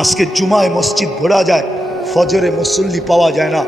আজকে জুমায় মসজিদ ভরা যায়, ফজরে মুসল্লি পাওয়া যায় না।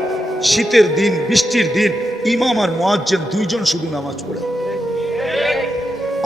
শীতের দিন, বৃষ্টির দিন, ইমাম আর মোয়াজ্জেন দুইজন শুধু নামাজ পড়ে।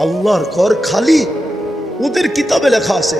আল্লাহর ঘর খালি, ওদের কিতাবে লেখা আছে,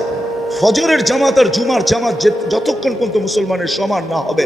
ফজরের জামাত আর জুমার জামাত যতক্ষণ পর্যন্ত মুসলমানের সমান না হবে,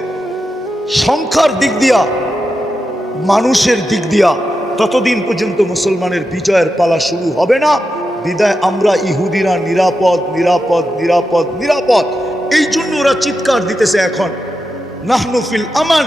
সংখ্যার দিক দিয়া, মানুষের দিক দিয়া, ততদিন পর্যন্ত মুসলমানের বিজয়ের পালা শুরু হবে না। বিদায় আমরা ইহুদিরা নিরাপদ নিরাপদ নিরাপদ নিরাপদ। এই জন্য ওরা চিৎকার দিতেছে এখন। নাহনুফিল আমান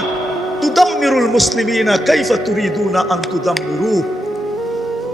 তুদাম্মিরুল মুসলিমিনা কাইফা তুরিদুনা আন তুদাম্মিরু।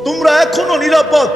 তোমরা এখনও নিরাপদ,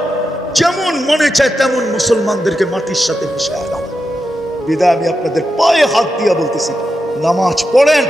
যেমন মনে চায় তেমন মুসলমানদেরকে মাটির সাথে মিশায় দাও। বিদায়, আমি আপনাদের পায়ে হাত দিয়া বলতেছি, নামাজ পড়েন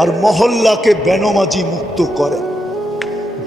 আর মহল্লাকে বেনমাজি মুক্ত করেন।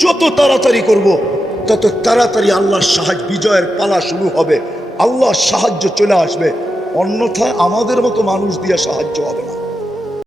যত তাড়াতাড়ি করব তত তাড়াতাড়ি আল্লাহর সাহায্য, বিজয়ের পালা শুরু হবে। আল্লাহর সাহায্য চলে আসবে। অন্যথায় আমাদের মতো মানুষ দিয়ে সাহায্য হবে না।